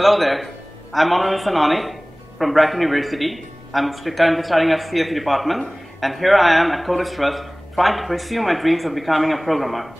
Hello there, I'm Anik Hossain from BRAC University. I'm currently studying at CSE department and here I am at Coders Trust trying to pursue my dreams of becoming a programmer.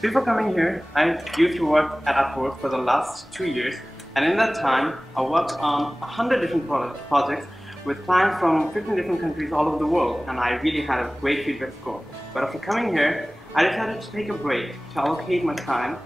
Before coming here, I used to work at Upwork for the last two years and in that time I worked on 100 different projects with clients from 15 different countries all over the world and I really had a great feedback score. But after coming here, I decided to take a break to allocate my time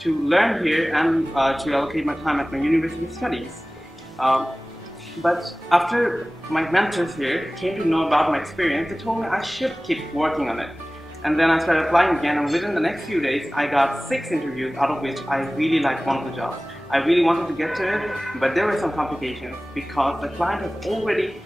to learn here and uh, to allocate my time at my university studies. Um, but after my mentors here came to know about my experience, they told me I should keep working on it. And then I started applying again and within the next few days I got six interviews out of which I really liked one of the jobs. I really wanted to get to it, but there were some complications because the client has already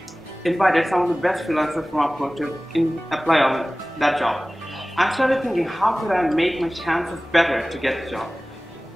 invited some of the best freelancers from Upwork to apply on that job. I started thinking, how could I make my chances better to get the job?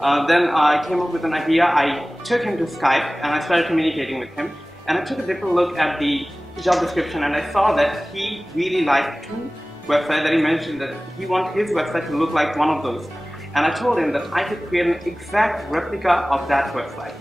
Uh, then I came up with an idea. I took him to Skype and I started communicating with him. And I took a deeper look at the job description and I saw that he really liked two websites that he mentioned that he wanted his website to look like one of those. And I told him that I could create an exact replica of that website.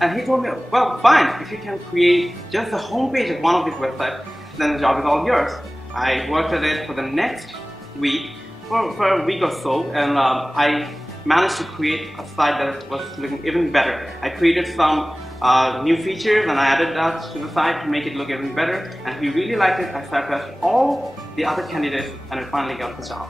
And he told me, well, fine, if you can create just the homepage of one of these websites, then the job is all yours. I worked at it for the next week, for, for a week or so, and um, I managed to create a site that was looking even better. I created some uh, new features and I added that to the site to make it look even better and he really liked it. I surpassed all the other candidates and I finally got the job.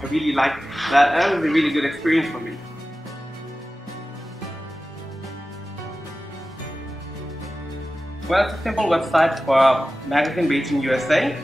I really liked that. That was a really good experience for me. Well, it's a simple website for magazine in USA.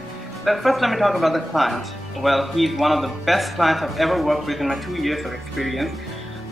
First let me talk about the client. Well, he's one of the best clients I've ever worked with in my two years of experience.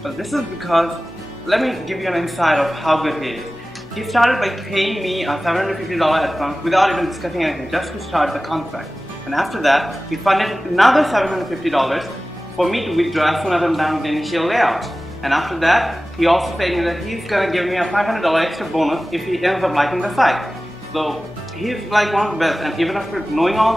But this is because, let me give you an insight of how good he is. He started by paying me a $750 advance without even discussing anything, just to start the contract. And after that, he funded another $750 for me to withdraw as soon as I'm done with the initial layout. And after that, he also said that he's gonna give me a $500 extra bonus if he ends up liking the site. So he's like one of the best and even after knowing all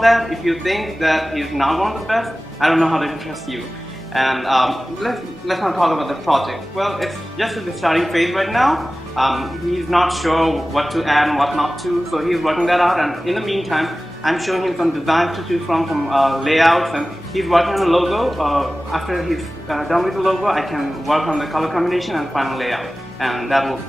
that, if you think that he's not one of the best, I don't know how to trust you. And um, let's, let's not talk about the project. Well, it's just the starting phase right now. Um, he's not sure what to add and what not to, so he's working that out. And in the meantime, I'm showing him some designs to choose from, some uh, layouts, and he's working on a logo. Uh, after he's uh, done with the logo, I can work on the color combination and final layout, and that will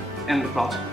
end the project.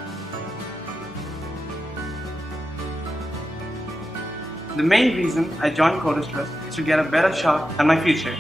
The main reason I joined Coders is to get a better shot at my future.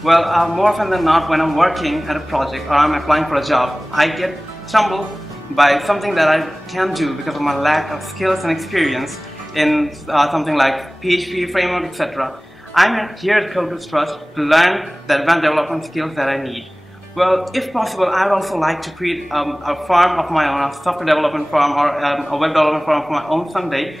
Well, uh, more often than not, when I'm working at a project or I'm applying for a job, I get stumbled by something that I can't do because of my lack of skills and experience in uh, something like PHP framework, etc. I'm here at Coders Trust to learn the advanced development skills that I need. Well, if possible, I would also like to create um, a farm of my own, a software development farm or um, a web development farm of my own someday,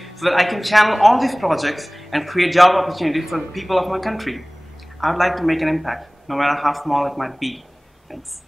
so that I can channel all these projects and create job opportunities for the people of my country. I would like to make an impact, no matter how small it might be. Thanks.